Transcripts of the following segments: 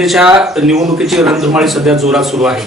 परिषदेच्या निवडणुकीची रणधुमाळी सध्या जोरात सुरू आहे.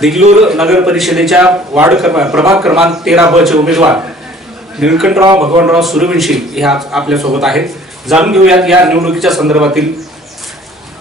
देगलूर नगर परिषदेच्या वार्ड क्रमांक प्रभाग क्रमांक तेरा ब चे उमेदवार निळकंठराव भगवानराव सूर्यवंशी हे आज आपल्यासोबत आहेत. जाणून घेऊयात या निवडणुकीच्या संदर्भातील.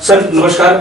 सर नमस्कार.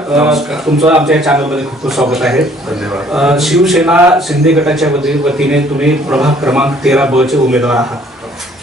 तुमचं आमच्या चॅनलमध्ये खूप खूप स्वागत आहे. धन्यवाद. शिवसेना शिंदे गटाच्या वती- वतीने तुम्ही प्रभाग क्रमांक तेरा ब चे उमेदवार आहात.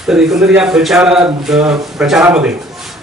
तर एकंदर या प्रचार प्रचारामध्ये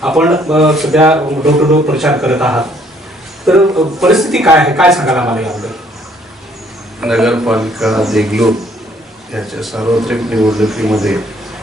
आपण सध्या डोर टू डोर प्रचार करत आहात. तर परिस्थिती काय आहे? काय सांगाल आम्हाला याबद्दल? नगरपालिका देगलूर याच्या सार्वत्रिक निवडणुकीमध्ये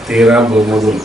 तेरा बमधून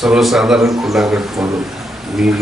सर्वसाधारण खुला गटमधून मी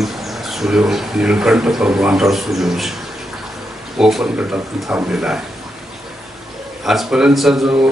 सूर्य निळकंठ भगवानराव सूर्यवंशी ओपन गटातून थांबलेला आहे. आजपर्यंतचा जो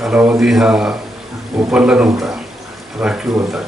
कालावधी हा ओपनला नव्हता राखीव होता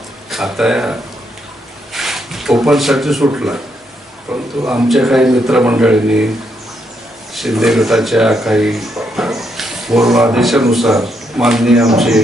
आता या ओपनसाठी सुटला. परंतु आमच्या काही मित्रमंडळींनी शिंदे गटाच्या काही पूर्वादेशानुसार माननीय आमचे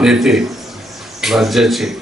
नेते राज्याचे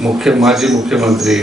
मुख्य माजी मुख्यमंत्री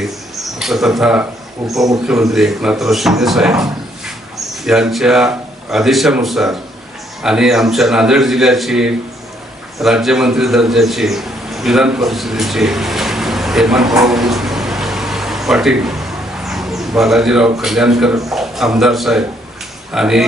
तथा उपमुख्यमंत्री एकनाथराव शिंदे साहेब यांच्या आदेशानुसार आणि आमच्या नांदेड जिल्ह्याचे राज्यमंत्री दर्जाचे विधान परिषदेचे हेमंतभाऊ पाटील बालाजीराव कल्याणकर आमदार साहेब आणि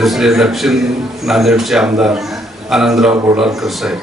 दुसरे दक्षिण नांदेडचे आमदार आनंदराव बोडारकर साहेब.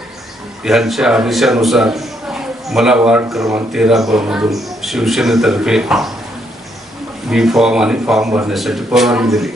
यांच्या आदेशानुसार मला वार्ड क्रमांक तेरा बमधून शिवसेनेतर्फे बी फॉर्म आणि फॉर्म भरण्यासाठी परवानगी दिली.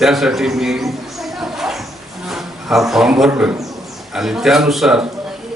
त्यासाठी मी हा फॉर्म भरलो आणि त्यानुसार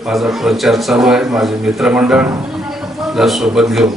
माझा प्रचार चालू आहे. माझे मित्रमंडळला सोबत घेऊन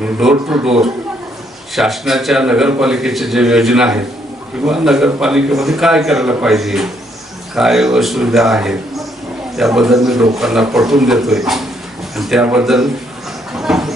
डोर टू डोर शासनाच्या नगरपालिकेच्या जे योजना आहेत किंवा नगरपालिकेमध्ये काय करायला पाहिजे काय सुविधा आहेत त्याबद्दल मी लोकांना पटवून देतोय. आणि त्याबद्दल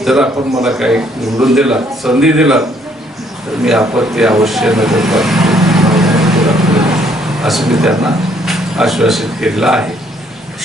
जर आपण मला काही निवडून दिला संधी दिला तर मी आपण ते अवश्य नगरपालिका असं मी त्यांना आश्वासित केलेलं आहे.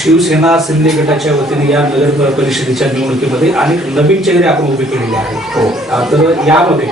शिवसेना शिंदे गटाच्या वतीने या नगर परिषदेच्या निवडणुकीमध्ये अनेक नवीन चेहरे आपण उभे केलेले आहेत. हो. तर यामध्ये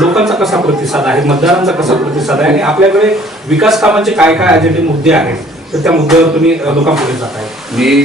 लोकांचा कसा प्रतिसाद आहे मतदारांचा कसा प्रतिसाद आहे आणि आपल्याकडे विकास कामांचे काय काय अजेंडे मुद्दे आहेत तर त्या मुद्द्यावर तुम्ही लोकांपुढे जात आहे. मी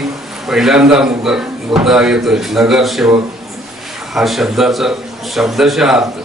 पहिल्यांदा मुद्दा मुद्दा येतोय नगरसेवक हा शब्दाचा शब्दशः अर्थ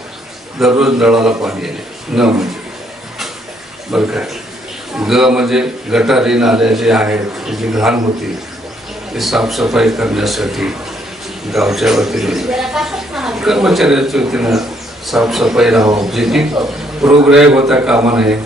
दररोज नळाला पाणी येणे न म्हणजे. बरं काय ग म्हणजे गटारी नाल्या जे आहेत जी घाण होती. ती साफसफाई करण्यासाठी गावच्या वतीने कर्मचाऱ्याच्या वतीनं साफसफाई राहावं. जे की रोगराई होता कामा नये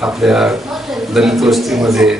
आपल्या दलित वस्तीमध्ये.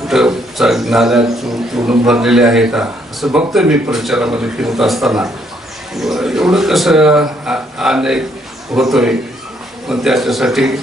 कुठं चा- नाल्या चु- चुरून भरलेले आहेत का असं बघतोय मी प्रचारामध्ये फिरत असताना. एवढं कसं आ- अन्याय होतोय पण त्याच्यासाठी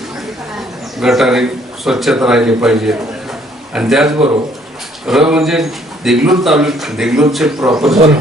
गटारे स्वच्छता राहिली पाहिजेत आणि त्याचबरोबर र म्हणजे देगलूर तालुक देगलूरचे प्रॉपर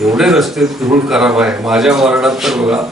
एवढे रस्ते धूळ खराब आहे. माझ्या वार्डात तर बघा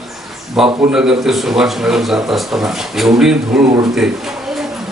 बापूनगर ते सुभाषनगर जात असताना एवढी धूळ उडते.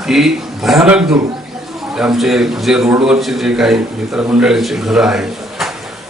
की भयानक धूळ. आमचे जे रोडवरचे जे काही मित्रमंडळीचे घरं आहेत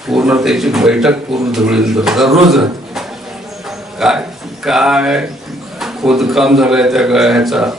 पूर्ण त्याची बैठक पूर्ण धुळीन दररोज राहते काय काय खोदकाम झालंय त्या गळ्याचा.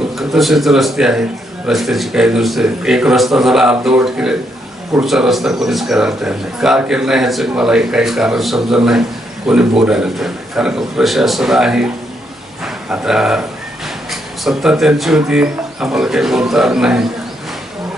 तसेच रस्ते आहेत? रस्त्याची काही दुसरे. एक रस्ता झाला अर्धवट केले. पुढचा रस्ता कोणीच करायला तयार नाही. का केलं नाही ह्याचं मला काही कारण समजलं नाही. कोणी बोलायला तयार नाही. कारण का प्रशासन आहे. आता सत्ता त्यांची होती. आम्हाला काही बोलता आलं नाही.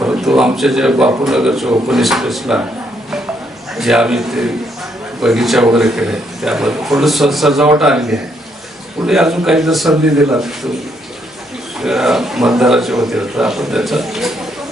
परंतु आमच्या ज्या बापूनगरच्या ओपन स्पेसला जे आम्ही ते बगीचा वगैरे केले त्याबद्दल थोडं स सजावट आलेली आहे. पुढे अजून काही जर संधी दिला तर मतदाराच्या वतीनं तर आपण त्याचा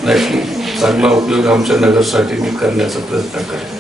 नक्की चांगला उपयोग आमच्या नगरसाठी मी करण्याचा प्रयत्न करेन.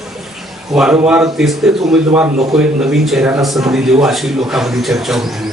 वारंवार तेच तेच उमेदवार नको एक नवीन चेहऱ्यांना संधी देऊ अशी लोकांमध्ये चर्चा होती.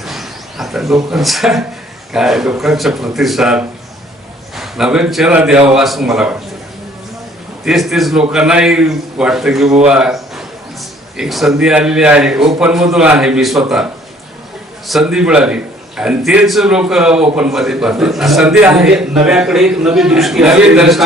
आता लोकांचा काय लोकांचा प्रतिसाद नवीन चेहरा द्यावा असं मला वाटतं. तेच तेच लोकांनाही वाटतं की बाबा एक संधी आलेली आहे. ओपन मधून आहे मी स्वतः. संधी मिळाली. आणि तेच लोक ओपनमध्ये भरतात संधी आहे. म्हणजे नव्याकडे नवी दृष्टी नवी दृष्टी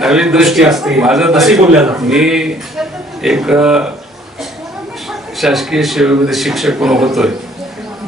नवीन दृष्टी असते. माझं जाते मी एक शासकीय सेवेमध्ये शिक्षक म्हणून होतोय.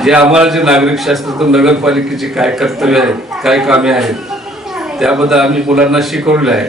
जे आम्हाला जे नागरिक शास्त्रातून नगरपालिकेची काय कर्तव्य आहेत काय कामे आहेत त्याबद्दल आम्ही मुलांना शिकवलेलं आहे.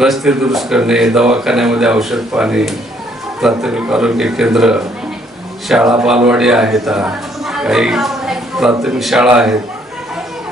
रस्ते दुरुस्त करणे दवाखान्यामध्ये औषध पाणी प्राथमिक आरोग्य केंद्र शाळा बालवाडी आहेत. काही प्राथमिक शाळा आहेत.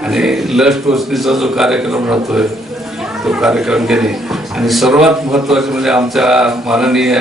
आणि लस टोचणीचा जो कार्यक्रम राहतोय तो कार्यक्रम घेणे. आणि सर्वात महत्त्वाचे म्हणजे आमच्या माननीय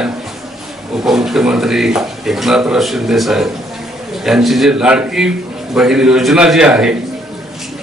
उपमुख्यमंत्री एकनाथराव शिंदे साहेब यांची जी लाडकी बहीण योजना जी आहे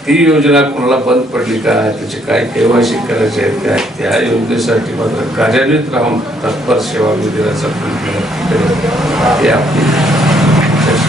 ती योजना कोणाला बंद पडली काय? त्याची काय केवायसी करायचे आहेत काय? त्या योजनेसाठी मात्र कार्यान्वित राहून तत्पर सेवा मी देण्याचा प्रयत्न हे आपली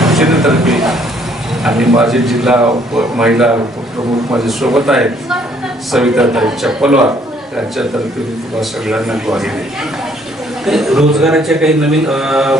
शिवसेनेतर्फे आणि माझे जिल्हा महिला उपप्रमुख माझे सोबत आहेत. सविताताई चप्पलवार त्यांच्यातर्फे मी तुम्हाला सगळ्यांना ग्वाही देतो. रोजगाराचे काही नवीन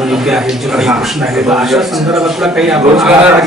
मुद्दे आहेत जे काही. प्रश्न आहेत अशा संदर्भातला काही आपण रोजगार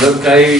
जर काही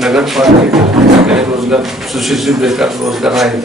नगरपालिकेत काही रोजगार सुशिक्षित बेकार रोजगार आहेत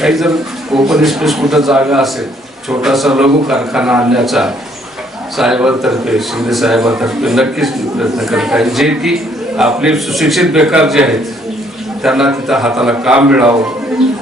काही जर ओपन स्पेस कुठं जागा असेल छोटासा लघु कारखाना आणण्याचा साहेबांतर्फे शिंदे साहेबांतर्फे नक्कीच प्रयत्न करत आहे जे की आपले सुशिक्षित बेकार जे आहेत त्यांना तिथं हाताला काम मिळावं.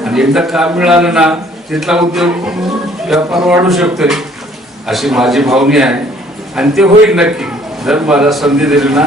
आणि एकदा काम मिळालं ना तिथला उद्योग व्यापार वाढू शकतोय अशी माझी भावनी आहे. आणि ते होईल नक्की. जर मला संधी दिली ना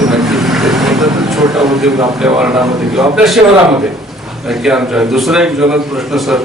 तर नक्की छोटा उद्योग आपल्या वार्डामध्ये किंवा आपल्या शहरामध्ये नक्की आमच्या दुसरा एक ज्वलंत प्रश्न सर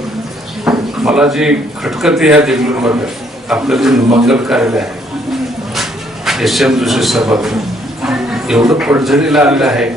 मला जी खटकते ह्या देगलूरमध्ये आपलं जे मंगल कार्यालय आहे. एस एम जोशी सभागृह एवढं पडझडीला आलेलं आहे.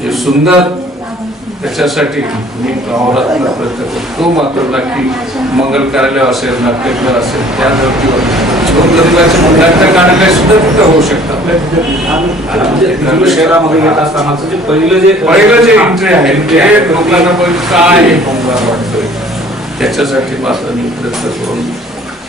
हे सुंदर. त्याच्यासाठी मी गावाला प्रयत्न करतो. तो मात्र नक्की मंगल कार्यालय असेल नाट्यगृह असेल त्या धर्तीवर. कार्यालय सुद्धा तिथं होऊ शकतात. दिल्ली शहरामध्ये येत असतानाचं जे पहिलं जे पहिलं जे एंट्री आहे entry ते लोकांना पण काय हे वाटतोय त्याच्यासाठी मात्र मी प्रयत्न करून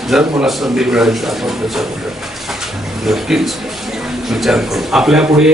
जर मला संधी मिळाली तर आपण त्याच्याबद्दल नक्कीच विचार करू. आपल्या पुढे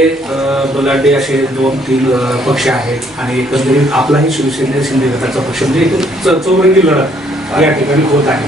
बलाढ्य असे दोन तीन पक्ष आहेत आणि एकंदरीत आपलाही शिवसेने शिंदे गटाचा पक्ष. म्हणजे चौरंगी लढत या ठिकाणी होत आहे.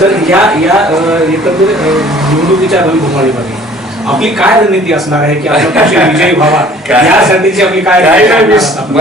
तर या या एकंदरीत निवडणुकीच्या रणधुमाळीमध्ये आपली काय रणनीती असणार आहे की आपला विजयी व्हावा? काय? यासाठीची आपली काय काही नाही मी असणार आहे?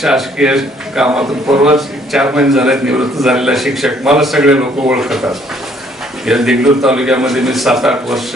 शासकीय कामातून परवाच चार महिने झाले निवृत्त झालेला शिक्षक. मला सगळे लोक ओळखतात या देगलूर तालुक्यामध्ये मी सात आठ वर्ष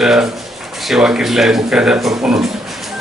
सेवा केलेली आहे मुख्याध्यापक म्हणून.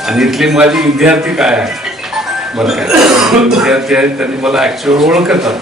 आणि इथली माझी विद्यार्थी काय आहे? बरं काय विद्यार्थी आहेत त्यांनी मला ऍक्च्युअल ओळखतात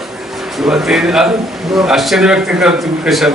किंवा ते आज आश्चर्य व्यक्त करत तुम्ही कशा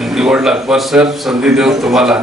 निवडला. पर सर संधी देऊ तुम्हाला.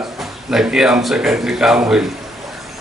नक्की आमचं काहीतरी काम होईल.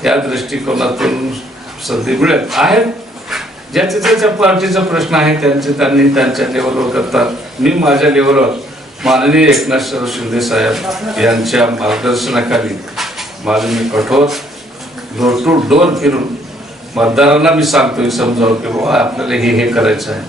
या दृष्टिकोनातून संधी मिळेल. आहेत. ज्याच्या ज्याच्या पार्टीचा प्रश्न आहे त्यांचे त्यांनी त्यांच्या लेवलवर करतात. मी माझ्या लेवलवर माननीय एकनाथराव शिंदे साहेब यांच्या मार्गदर्शनाखाली माझं मी कठोर डोर टू डोर फिरून मतदारांना मी सांगतोय समजावं की बाबा आपल्याला हे हे करायचं आहे.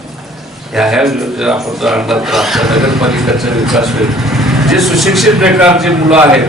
ह्या ह्या योजना आपण जर आणला तर आपल्या नगरपालिकेचा विकास होईल. जे सुशिक्षित बेकार जे मुलं आहेत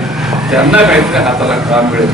त्यांना काहीतरी हाताला काम मिळेल.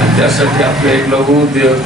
आणि त्यासाठी आपले एक लघु उद्योग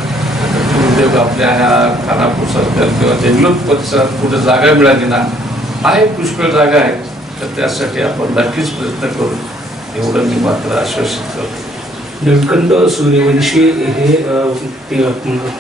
उद्योग आपल्या ह्या खानापूर सरकार किंवा देगलूर परिसरात कुठे जागा मिळाली ना एक पुष्कळ जागा आहे. तर त्यासाठी आपण नक्कीच प्रयत्न करू. एवढं मी मात्र आश्वासित करतो. निळकंड सूर्यवंशी हे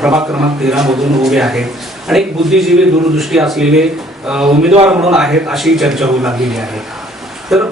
प्रभाग क्रमांक तेरामधून उभे आहेत. आणि एक बुद्धिजीवी दूरदृष्टी असलेले उमेदवार म्हणून आहेत अशी चर्चा होऊ लागलेली आहे. तर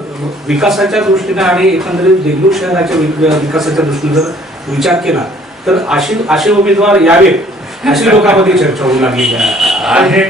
विकासाच्या दृष्टीने आणि एकंदरीत देगलूर शहराच्या विकासाच्या दृष्टीने जर विचार केला तर अशी असे उमेदवार यावेत. अशी लोकांमध्ये चर्चा होऊ लागली. आहे. आहे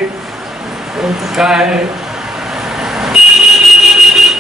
काय?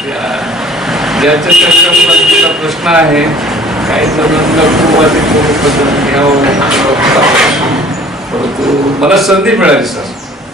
या- ज्याच्या प्रश्न आहे काही जणांना खूप अधिक परंतु मला संधी मिळाली सर.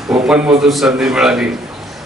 ओपन मधून संधी मिळाली.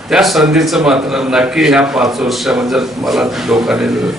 त्या संधीचं मात्र नक्की ह्या पाच वर्षामध्ये जर मला लोकांनी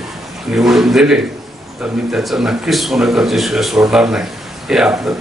निवडून दिले तर मी त्याचं नक्कीच सोनं गरजेशिवाय सोडणार नाही. हे आपलं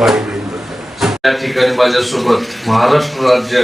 या ठिकाणी माझ्यासोबत महाराष्ट्र राज्य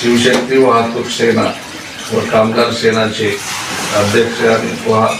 शिवशक्ती वाहतूक सेना व कामगार सेनाचे अध्यक्ष आणि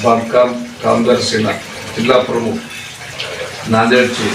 बांधकाम कामगार सेना जिल्हा प्रमुख नांदेडचे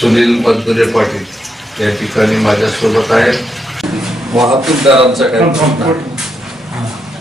सुनील मधुरे पाटील या ठिकाणी माझ्यासोबत आहेत. वाहतूकदारांचा काही प्रश्न.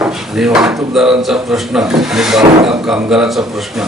आणि वाहतूकदारांचा प्रश्न आणि बांधकाम कामगाराचा प्रश्न.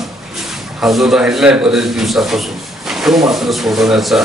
हा जो राहिला आहे बरेच दिवसापासून. तो मात्र सोडवण्याचा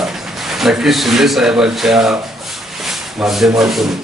नक्कीच शिंदे साहेबांच्या माध्यमातून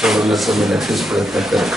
सोडवण्याचा मी नक्कीच प्रयत्न करेन.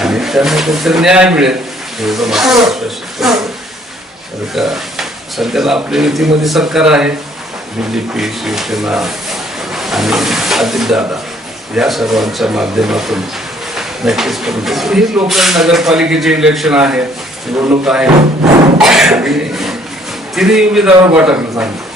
आणि त्यांना काहीतरी न्याय मिळेल एवढं मात्र आश्वासित करतो कारण का सध्याला आपल्या युतीमध्ये सरकार आहे. बी जे पी शिवसेना आणि अजितदादा या सर्वांच्या माध्यमातून नक्कीच करून लोक नगरपालिकेचे इलेक्शन आहे निवडणूक आहे. आणि तिन्ही उमेदवार उभा टाकलं चांगलं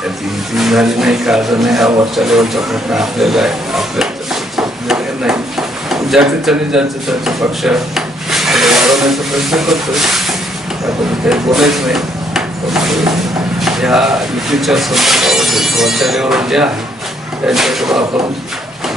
त्याची युती झाली नाही काळजा नाही हा वरच्या लेवलचा प्रश्न आपल्याला आहे. नाही. ज्याचे त्याने ज्याचे त्याचे पक्ष वाढवण्याचा प्रयत्न करतोय. त्याबद्दल काही बोलायचं नाही. परंतु ह्या युतीच्या संदर्भामध्ये वरच्या लेवलवर जे आहे त्यांच्याकडून आपण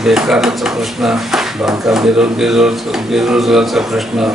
बेकाराचा प्रश्न बांधकाम बेरोज बेरोज बेरोजगारचा प्रश्न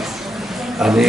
आणि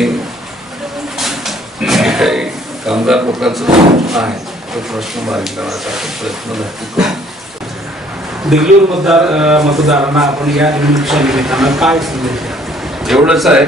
जे काही कामगार लोकांचा प्रश्न आहे तो प्रश्न मार्गी करण्याचा प्रयत्न नक्की करू देगलूर मतदार मतदारांना आपण या निवडणुकीच्या निमित्तानं काय संदेश? एवढंच आहे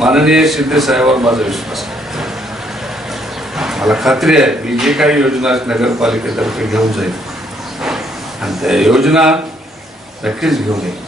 माननीय शिंदे साहेबांवर माझा विश्वास आहे मला खात्री आहे मी जे काही योजना नगरपालिकेतर्फे घेऊन जाईल आणि त्या योजना नक्कीच घेऊन येईल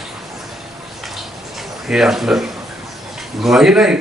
हे आपलं ग्वाही नाही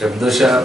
शब्दशः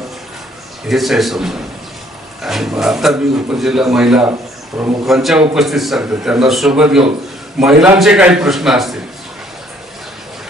हेच आहे समजा आणि मग आता मी उपजिल्हा महिला प्रमुखांच्या उपस्थित सांगतो त्यांना सोबत घेऊन महिलांचे काही प्रश्न असतील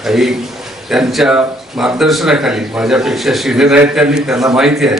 काही त्यांच्या मार्गदर्शनाखाली माझ्यापेक्षा सिनियर आहेत त्यांनी त्यांना माहिती आहे.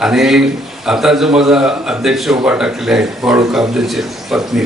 आणि आता जो माझा अध्यक्ष उभा टाकलेले आहेत बाळू कामदेचे पत्नी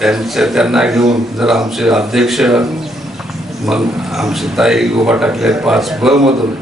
त्यांच्या त्यांना घेऊन जर आमचे अध्यक्ष मग आमची ताई उभा टाकले पाच ब मधून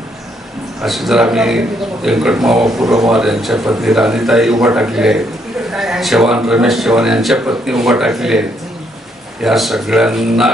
असे जर आम्ही व्यंकट मावा यांच्या पत्नी राणीताई उभा टाकलेली आहेत चव्हाण रमेश चव्हाण यांच्या पत्नी उभा टाकलेली आहेत या सगळ्यांना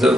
जर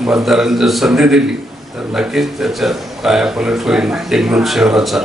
मतदारांनी जर संधी दिली तर नक्कीच त्याच्यात कायापलट होईल देगलूर शहराचा.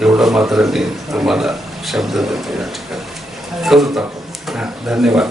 एवढं मात्र मी तुम्हाला शब्द देतो या ठिकाणी. करत आपण धन्यवाद.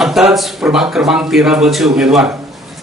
आताच प्रभाग क्रमांक तेरा ब चे उमेदवार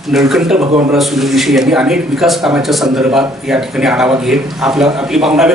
नळकंठ भगवानराव सूर्यवंशी यांनी अनेक विकास कामाच्या संदर्भात या ठिकाणी आढावा घेत आपला आपली भावना